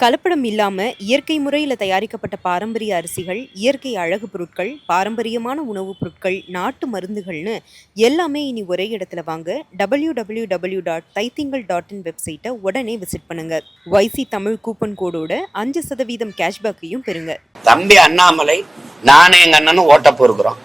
கலப்படம் இல்லாமல் இயற்கை முறையில் தயாரிக்கப்பட்ட பாரம்பரிய அரிசிகள், இயற்கை அழகு பொருட்கள், பாரம்பரியமான உணவுப் பொருட்கள், நாட்டு மருந்துகள்னு எல்லாமே இனி ஒரே இடத்துல வாங்க www.தைத்திங்கள் டாட் தைத்திங்கள் டாட் இன் வெப்சைட்டை உடனே விசிட் பண்ணுங்க. வைசி தமிழ் கூப்பன் கோடோட அஞ்சு சதவீதம் கேஷ்பேக்கையும் பெறுங்க. தம்பி அண்ணாமலை நானும் எங்க அண்ணனும் ஓட்ட பொறுக்கிறோம்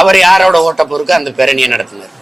அவர் யாரோட ஓட்ட பொறுக்க அந்த பேரணியை நடத்தினார்.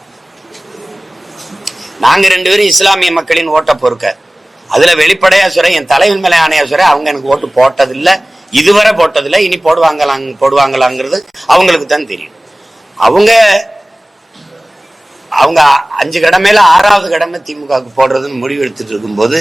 நாங்க ரெண்டு பேரும் இஸ்லாமிய மக்களின் ஓட்ட பொறுக்க அதுல வெளிப்படையா சொல்றேன் என் தலைவன் மேலே ஆணையா சொல்றேன் அவங்க எனக்கு ஓட்டு போட்டதில்லை. இதுவரை போட்டதில்லை இனி போடுவாங்களாங் போடுவாங்களாங்கிறது அவங்களுக்கு தான் தெரியும். அவங்க அவங்க அஞ்சு கடமையில ஆறாவது கடமை திமுகவுக்கு போடுறதுன்னு முடிவு எடுத்துட்டு இருக்கும்போது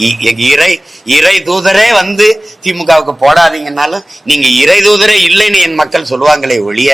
இ- இறை இறை தூதரே வந்து திமுகவுக்கு போடாதீங்கன்னாலும் நீங்க இறை தூதரே இல்லைன்னு என் மக்கள் சொல்லுவாங்களே ஒழிய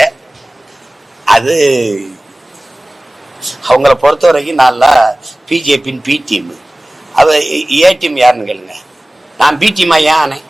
அது அவங்கள பொறுத்த வரைக்கும் நல்லா பிஜேபியின் பி டீம். அவ ஏ டீம் யாருன்னு கேளுங்க. நான் பி டீமா ஏன் ஆனேன்?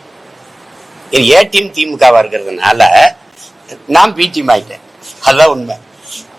ஏ டீம் திமுகவா இருக்கிறதுனால நான் பி டீம் ஆயிட்டேன். அதுதான் உண்மை.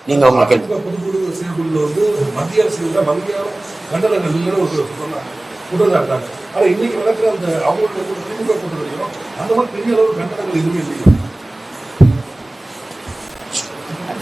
நீங்க உங்க கேள்வி திமுக பொதுக்குழு செயற்குழுல வந்து மத்திய அரசு விட வங்கியான கண்டனங்கள் இல்லைன்னு ஒரு சொன்னாங்க. குற்றச்சாட்டாங்க ஆனா இன்னைக்கு நடக்கிற அந்த அவங்களோட கூட திமுக கூட்டத்திலையும் அந்த மாதிரி பெரிய அளவு கண்டனங்கள் எதுவுமே இல்லையா.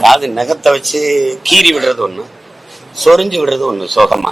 காது நகத்தை வச்சு கீறி விடுறது ஒண்ணு சொரிஞ்சு விடுறது ஒண்ணு சுகமா.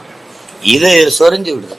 இது சொரிஞ்சு விடுது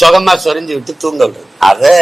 சுகமா சொரிஞ்சு விட்டு தூங்க விடுது அதை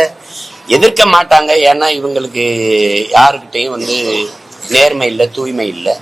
எதிர்க்க மாட்டாங்க. ஏன்னா இவங்களுக்கு யாருக்கிட்டையும் வந்து நேர்மை இல்லை தூய்மை இல்லை.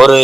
ஒரு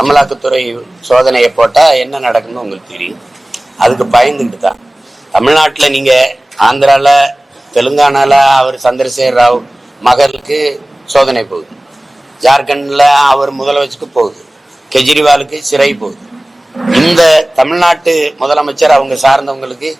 அமலாக்கத்துறை சோதனையை போட்டால் என்ன நடக்குன்னு உங்களுக்கு தெரியும். அதுக்கு பயந்துக்கிட்டு தான். தமிழ்நாட்டில் நீங்கள் ஆந்திராவில் தெலுங்கானால அவர் சந்திரசேகர் ராவ் மகளுக்கு சோதனை போகுது. ஜார்க்கண்டில் அவர் முதலமைச்சருக்கு போகுது. கெஜ்ரிவாலுக்கு சிறை போகுது. இந்த தமிழ்நாட்டு முதலமைச்சர் அவங்க சார்ந்தவங்களுக்கு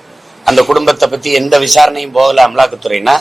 அந்த குடும்பத்தை பத்தி எந்த விசாரணையும் போகல அமலாக்கத்துறைனா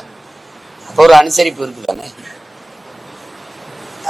அப்போ ஒரு அனுசரிப்பு இருக்குதானே?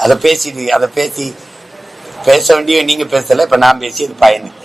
அதை பேசி அதை பேசி பேச வேண்டிய நீங்க பேசல இப்ப நான் பேசி அது பயன் இல்லை.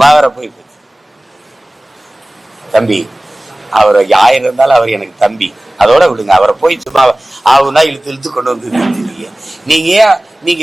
மாவர போய். தம்பி அவர் ஆயிரம் இருந்தாலும் அவர் எனக்கு தம்பி. அதோட விடுங்க. அவரை போய் சும்மா ஆகுனா இழுத்து இழுத்து கொண்டு வந்து நிறுத்திட்டீங்க நீங்க ஏன் நீங்க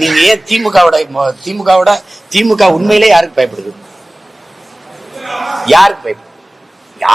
நீங்க ஏன் திமுகவோட திமுகவோட திமுக உண்மையிலே யாருக்கு பயப்படுது யாருக்கு பயப்படுது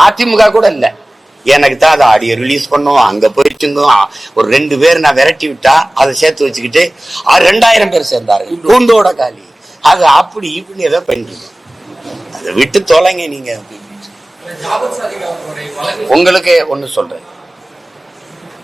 அதிமுக கூட இல்ல. எனக்கு தான் அதை ஆடியோ ரிலீஸ் பண்ணும். அங்க போயிடுச்சுங்க ஒரு ரெண்டு பேர் நான் விரட்டி விட்டா அதை சேர்த்து வச்சுக்கிட்டு ரெண்டாயிரம் பேர் சேர்ந்தாரு கூண்டோட காலி. அது அப்படி இப்படி ஏதோ பண்ணிட்டு அதை விட்டு தொலைங்க நீங்க அப்படின்னு. உங்களுக்கு ஒண்ணு சொல்றேன்.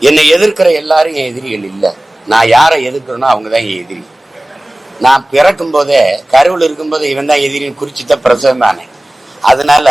என்னை எதிர்க்கிற எல்லாரும் என் எதிரிகள் இல்ல. நான் யாரை எதிர்க்கிறேனோ அவங்க தான் என் எதிரி. நான் பிறக்கும் போதே கருவில் இருக்கும்போது இவன் தான் எதிரின்னு குறிச்சுதான் பிரசவம் தானே. அதனால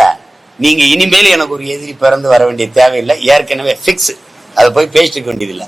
நீங்க இனிமேல் எனக்கு ஒரு எதிரி பிறந்து வர வேண்டிய தேவையில்லை. ஏற்கனவே ஃபிக்ஸ் அதை போய் பேசிட்டு வேண்டியதில்லை.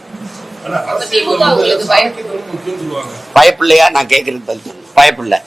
பயப்பில்லையா நான் கேட்கறது பதில் சொல்லு. பயப்பிள்ளை.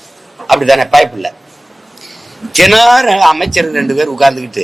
பயப்பில்லை பயப்பிள்ளை அமைச்சர் ரெண்டு பேர் உட்கார்ந்துக்கிட்டு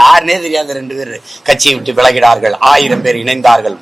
யாருனே தெரியாத ரெண்டு பேர் கட்சியை விட்டு விலகினார்கள். ஆயிரம் பேர் இணைந்தார்கள்.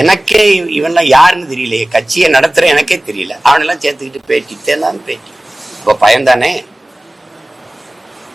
எனக்கே இவன்லாம் யாருன்னு தெரியலையே. கட்சியை நடத்துற எனக்கே தெரியல. அவனெல்லாம் சேர்த்துக்கிட்டு பேட்டி தேர்ந்தான் பேட்டி. இப்போ பயன்தானே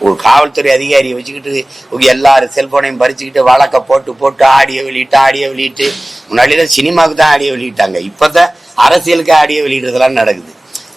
ஒரு காவல்துறை அதிகாரியை வச்சுக்கிட்டு எல்லாரும் செல்போனையும் பறிச்சுக்கிட்டு வழக்க போட்டு போட்டு ஆடியோ வெளியிட்டு ஆடியோ வெளியிட்டு முன்னாடிலாம் சினிமாவுக்கு தான் ஆடியோ வெளியிட்டாங்க. இப்போ தான் அரசியலுக்கு ஆடியோ வெளியிடுறதெல்லாம் நடக்குது.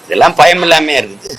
இதெல்லாம் பயம் இல்லாமே இருக்குது.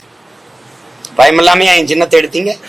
பயம் இல்லாம என் சின்னத்தை எடுத்தீங்க?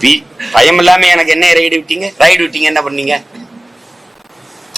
பி- பயம் இல்லாம எனக்கு என்ன ரைடு விட்டீங்க? ரைடு விட்டீங்க என்ன பண்ணீங்க?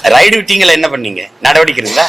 ரைடு விட்டீங்களா என்ன பண்ணீங்க? நடவடிக்கை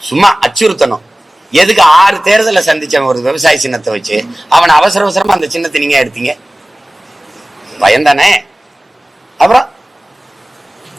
சும்மா அச்சுறுத்தணும். எதுக்கு ஆறு தேர்தலை சந்திச்சவன் ஒரு விவசாய சின்னத்தை வச்சு அவனை அவசர அவசரமா அந்த சின்னத்தை நீங்க எடுத்தீங்க? பயந்தானே? அப்புறம்?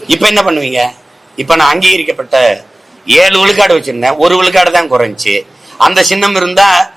இப்ப என்ன பண்ணுவீங்க? இப்ப நான் அங்கீகரிக்கப்பட்ட ஏழு விழுக்காடு வச்சிருந்தேன். ஒரு விழுக்காடு தான் குறைஞ்சி அந்த சின்னம் இருந்தா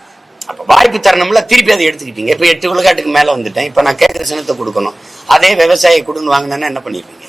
அப்ப வாய்ப்பு தரணும்ல திருப்பி அதை எடுத்துக்கிட்டீங்க. இப்ப எட்டு விழுக்காட்டுக்கு மேல வந்துட்டேன். இப்ப நான் கேட்கிற சின்னத்தை கொடுக்கணும். அதே விவசாயி கொடுன்னு வாங்கினேன்னா என்ன பண்ணிருவீங்க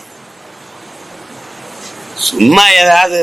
சும்மா ஏதாவது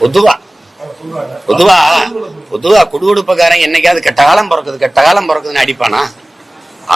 பொதுவா பொதுவா. பொதுவா. குடுகுடுப்பக்காரன் என்னைக்காவது கெட்ட காலம் பிறக்குது கெட்ட காலம் பிறக்குதுன்னு அடிப்பானா?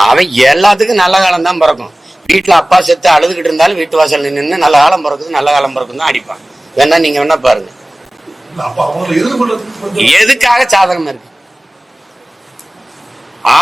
அவன் எல்லாத்துக்கும் நல்ல காலம் தான் பிறக்கும். வீட்டுல அப்பா செத்து அழுதுகிட்டு இருந்தாலும் வீட்டு வாசல் நின்று நல்ல காலம் பிறக்குது நல்ல காலம் பிறக்குது தான் அடிப்பான் வேணா நீங்க வேணா பாருங்க. எதுக்காக சாதகம் இருக்கு?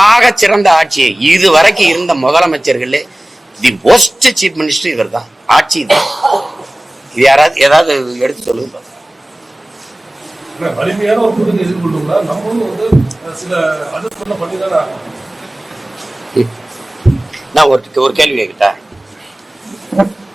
ஆக சிறந்த ஆட்சியை இது வரைக்கும் இருந்த முதலமைச்சர்களே தி ஒஸ்ட் சீஃப் மினிஸ்டர் இவர் தான் ஆட்சி இது. யாராவது ஏதாவது எடுத்து சொல்லுங்க வலிமையான நான் ஒரு ஒரு கேள்வி கேட்கிட்டேன்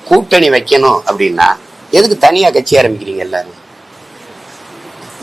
கூட்டணி வைக்கணும் அப்படின்னா எதுக்கு தனியா கட்சி ஆரம்பிக்கிறீங்க எல்லாரும்?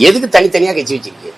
எதுக்கு தனித்தனியா கட்சி வச்சிருக்கீங்க?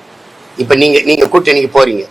இப்ப நீங்க நீங்க கூட்டணிக்கு போறீங்க.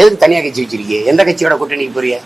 எதுக்கு தனியா கட்சி வச்சிருக்கீங்க? எந்த கட்சியோட கூட்டணிக்கு போறீங்க?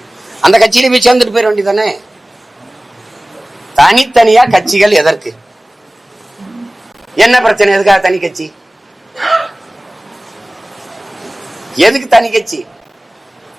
அந்த கட்சியில போய் சேர்ந்துட்டு போயிட வேண்டியதானே தனித்தனியா கட்சிகள் எதற்கு? என்ன பிரச்சனை? எதுக்காக தனி கட்சி? எதுக்கு தனி கட்சி?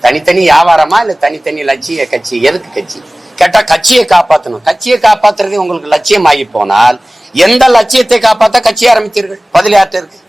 தனித்தனி வியாபாரமா இல்ல தனித்தனி லட்சிய கட்சி? எதுக்கு கட்சி? கேட்டா கட்சியை காப்பாத்தணும். கட்சியை காப்பாத்துறது உங்களுக்கு லட்சியம் ஆகி போனால் எந்த லட்சியத்தை காப்பாற்ற கட்சி ஆரம்பித்தீர்கள்? பதில் யார்கிட்ட இருக்கு?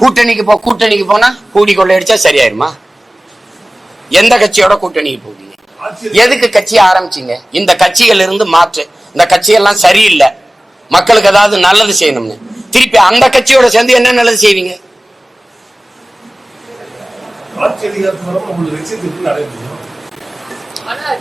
கூட்டணிக்கு போ கூட்டணிக்கு போனா கூடி கொள்ளையடிச்சா சரியாயிருமா? எந்த கட்சியோட கூட்டணிக்கு போவீங்க? எதுக்கு கட்சி ஆரம்பிச்சீங்க? இந்த கட்சிகள் இருந்து மாற்று. இந்த கட்சியெல்லாம் சரியில்லை. மக்களுக்கு ஏதாவது நல்லது செய்யணும்னு. திருப்பி அந்த கட்சியோட சேர்ந்து என்ன நல்லது செய்வீங்க? ஆட்சி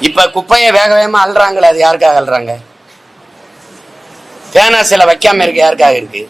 இப்ப குப்பையை வேக வேகமா அல்றாங்களே அது யாருக்காக அல்றாங்க பேனா சில வைக்காம இருக்கு யாருக்காக இருக்கு?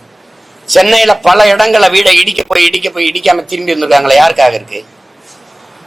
சென்னையில பல இடங்களை வீடை இடிக்க போய் இடிக்க போய் இடிக்காம திரும்பி வந்திருக்காங்களே யாருக்காக இருக்கு?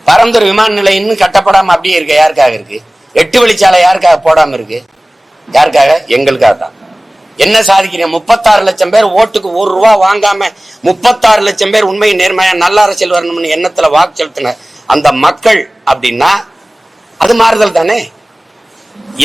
பரந்தூர் விமான நிலையம் இன்னும் கட்டப்படாம அப்படியே இருக்க யாருக்காக இருக்கு? எட்டு வழிச்சாலை யாருக்காக போடாம இருக்கு? யாருக்காக? எங்களுக்காக தான் என்ன சாதிக்கிறீங்க? முப்பத்தாறு லட்சம் பேர் ஓட்டுக்கு ஒரு ரூபா வாங்காம முப்பத்தாறு லட்சம் பேர் உண்மை நேர்மையா நல்ல அரசியல் வரணும்னு எண்ணத்துல வாக்கு செலுத்தின அந்த மக்கள் அப்படின்னா அது மாறுதல் தானே?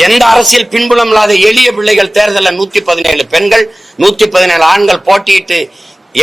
எந்த அரசியல் பின்புலம் இல்லாத எளிய பிள்ளைகள் தேர்தலில் நூத்தி பதினேழு பெண்கள் நூத்தி பதினேழு ஆண்கள் போட்டியிட்டு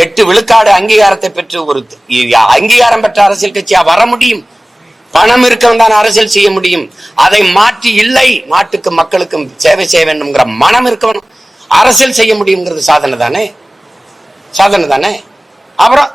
எட்டு விழுக்காடு அங்கீகாரத்தை பெற்று ஒரு அங்கீகாரம் பெற்ற அரசியல் கட்சியா வர முடியும்? பணம் இருக்கவன் தான் அரசியல் செய்ய முடியும். அதை மாற்றி இல்லை. நாட்டுக்கு மக்களுக்கும் சேவை செய்ய வேண்டும்ங்கிற மனம் இருக்கணும். அரசியல் செய்ய முடியுங்கிறது சாதனை தானே? சாதனை தானே? அப்புறம்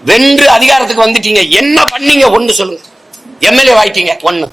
வென்று அதிகாரத்துக்கு வந்துட்டீங்க. என்ன பண்ணீங்க? ஒன்று சொல்லுங்க. எம்எல்ஏ ஆயிட்டீங்க. ஒன்று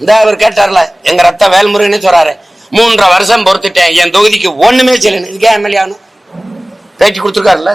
இந்த அவர் கேட்டார்ல எங்க ரத்த வேல்முருகன்னு சொல்றாரு மூன்றரை வருஷம் பொறுத்துட்டேன். என் தொகுதிக்கு ஒண்ணுமே செய்யல இதுக்கே எம்எல்ஏ ஆகணும் பேட்டி கொடுத்துருக்காருல்ல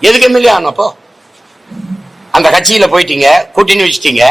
எதுக்கு எம்எல்ஏ ஆகணும் அப்போ? அந்த கட்சியில போயிட்டீங்க கூட்டணி வச்சுட்டீங்க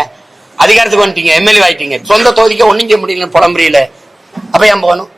அதிகாரத்துக்கு வந்துட்டீங்க எம்எல்ஏ ஆயிட்டீங்க. சொந்த தொகுதிக்கு ஒன்றும் செய்ய முடியல புலம்புரியல அப்ப ஏன் போகணும்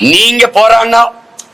நீங்க போராடினா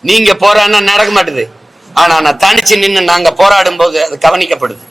நீங்க போராடினா நடக்க மாட்டுது. ஆனா நான் தனிச்சு நின்னு நாங்க போராடும் போது அது கவனிக்கப்படுது.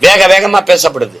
வேக வேகமா பேசப்படுது.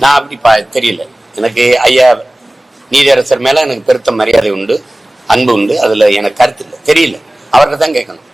நான் அப்படி தெரியல. எனக்கு ஐயா நீதியரசர் மேல எனக்கு பெருத்த மரியாதை உண்டு அன்பு உண்டு. அதுல எனக்கு கருத்து இல்லை. தெரியல. அவர்கிட்ட தான் கேட்கணும்.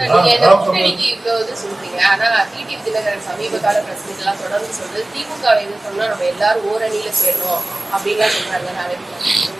கூட்டணிக்கு இவ்வளவு இது சொல்றீங்க. ஆனா டிடிவி தினகரன் சமீப கால பிரச்சனை எல்லாம் தொடர்ந்து சொல்றது திமுக வை எது சொன்னா நம்ம எல்லாரும் ஓரணியில சேரணும் அப்படின்லாம் சொல்றாங்க. நான் எப்படி பார்க்கறது?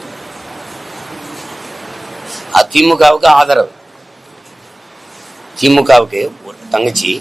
திமுகவுக்கு ஆதரவு. திமுகவுக்கு ஒரு தங்கச்சி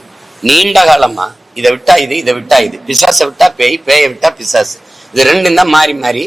நீண்ட காலமா இதை விட்டா இது இதை விட்டா இது பிசாசை விட்டா பேய் பேயை விட்டா பிசாசு. இது ரெண்டும் தான் மாறி மாறி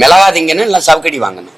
மிளகா திங்கணும் இல்லை சவுக்கடி வாங்கணும்.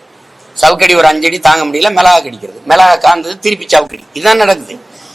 சவுக்கடி ஒரு அஞ்சடி தாங்க முடியல மிளகா கடிக்கிறது. மிளகா காந்தது திருப்பி சவுக்கடி. இதுதான் நடக்குது.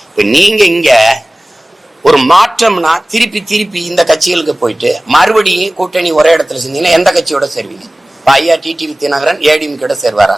இப்ப நீங்க இங்க ஒரு மாற்றம்னா திருப்பி திருப்பி இந்த கட்சிகளுக்கு போயிட்டு மறுபடியும் கூட்டணி ஒரே இடத்துல செஞ்சீங்கன்னா எந்த கட்சியோட சேருவீங்க? இப்போ ஐயா டிடிவி தினகரன் ஏடிஎம்கேட சேருவாரா?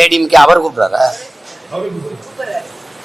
ஏடிஎம்கே அவர் கூப்பிடுறாரா?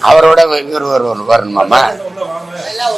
அவரோட இவர் வரணுமா வரணுமாமா எல்லாம்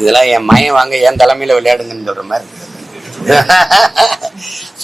இதெல்லாம் என் மயம் வாங்க என் தலைமையில விளையாடுங்கன்னு சொல்ற மாதிரி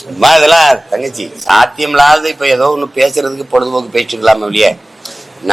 சும்மா இதெல்லாம் தங்கச்சி சாத்தியம் இல்லாத இப்ப ஏதோ ஒண்ணு பேசுறதுக்கு பொழுதுபோக்கு பேசிக்கலாம இல்லையே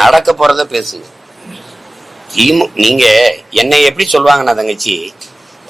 நடக்க போறத பேசுங்க. திமு நீங்க என்னை எப்படி சொல்லுவாங்கன்னா தங்கச்சி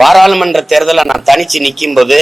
பாராளுமன்ற தேர்தல நான் தனிச்சு நிற்கும் போது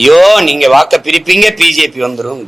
ஐயோ நீங்க வாக்க பிரிப்பீங்க பிஜேபி வந்துடும்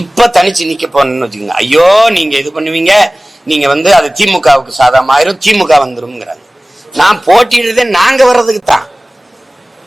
இப்ப தனிச்சு நிக்க போனேன்னு வச்சுக்கோங்க. ஐயோ நீங்க இது பண்ணுவீங்க நீங்க வந்து அது திமுகவுக்கு சாதகமாயிரும் திமுக வந்துரும்ங்கிறாங்க. நான் போட்டிடுறதே நாங்க வர்றதுக்கு தான்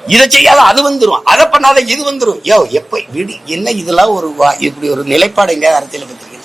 இதை செய்யாத அது வந்துடும் அதை பண்ணாத இது வந்துடும் யோ எப்ப விடு என்ன இதெல்லாம் ஒரு வா- இப்படி ஒரு நிலைப்பாடு எங்கேயாவது அரசியல் பத்திரிகை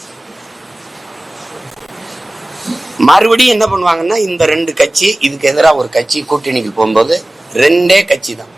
மறுபடியும் என்ன பண்ணுவாங்கன்னா இந்த ரெண்டு கட்சி இதுக்கு எதிராக ஒரு கட்சி கூட்டணிக்கு போகும்போது ரெண்டே கட்சி தான்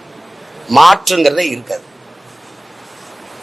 மாற்றுங்கிறதே இருக்காது.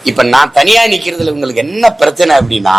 இப்ப நான் தனியா நிக்கிறதுல உங்களுக்கு என்ன பிரச்சனை அப்படின்னா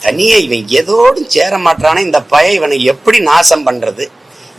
தனியா இவன் எதோடும் சேர மாட்டானே இந்த பய இவனை எப்படி நாசம் பண்றது?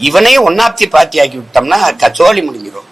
இவனே ஒன்னாப்தி பார்ட்டி ஆக்கி விட்டோம்னா கச்சோலி முடிஞ்சிடும்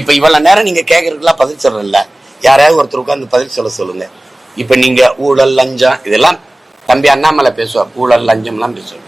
இப்ப இவ்வளவு நேரம் நீங்க கேக்குறதுக்கெல்லாம் பதில் சொல்றல யாராவது ஒருத்தர் உட்கார்ந்து பதில் சொல்ல சொல்லுங்க. இப்ப நீங்க ஊழல் லஞ்சம் இதெல்லாம் தம்பி அண்ணாமலை பேசுவார். ஊழல் லஞ்சம் எல்லாம் பேசுவார்.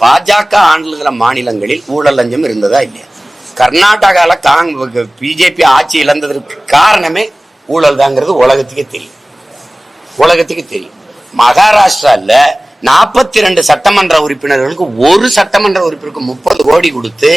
பாஜக ஆண்டுகிற மாநிலங்களில் ஊழல் லஞ்சம் இருந்ததா இல்லையா? கர்நாடகால காங் பிஜேபி ஆட்சி இழந்ததற்கு காரணமே ஊழல் தாங்கிறது உலகத்துக்கே தெரியும். உலகத்துக்கு தெரியும். மகாராஷ்டிரால நாற்பத்தி ரெண்டு சட்டமன்ற உறுப்பினர்களுக்கு ஒரு சட்டமன்ற உறுப்பினருக்கு முப்பது கோடி கொடுத்து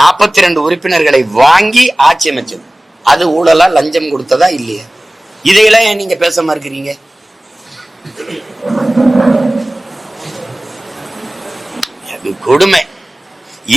நாற்பத்தி ரெண்டு உறுப்பினர்களை வாங்கி ஆட்சி அமைச்சது. அது ஊழலா லஞ்சம் கொடுத்ததா இல்லையா? இதையெல்லாம் ஏன் நீங்க பேச மறுக்கிறீங்க? அது கொடுமை.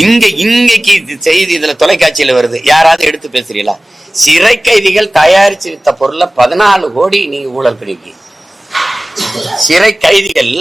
இங்க இங்கக்கு இது செய்தி இதுல தொலைக்காட்சியில வருது. யாராவது எடுத்து பேசுறீங்களா? சிறை கைதிகள் தயாரிச்சு வித்த பொருளை பதினாலு கோடி நீங்க ஊழல் பண்ணிருக்கீங்க. சிறை கைதிகள்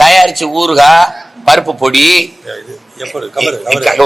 தயாரிச்சு ஊறுகாய் பருப்பு பொடி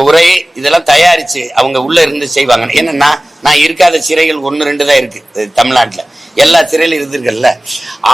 உரை இதெல்லாம் தயாரிச்சு அவங்க உள்ள இருந்து செய்வாங்க. என்னன்னா நான் இருக்காத சிறைகள் ஒன்னு ரெண்டு தான் இருக்கு தமிழ்நாட்டுல. எல்லா சிறையிலும் இருந்திருக்கல்ல.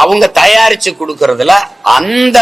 அவங்க தயாரிச்சு கொடுக்கறதுல அந்த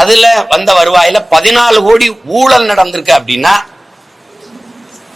அதுல வந்த வருவாயில பதினாலு கோடி ஊழல் நடந்திருக்கு அப்படின்னா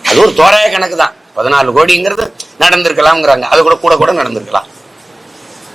அது ஒரு தோராய கணக்கு தான். பதினாலு கோடிங்கிறது நடந்திருக்கலாம்ங்கிறாங்க. அது கூட கூட கூட நடந்திருக்கலாம்.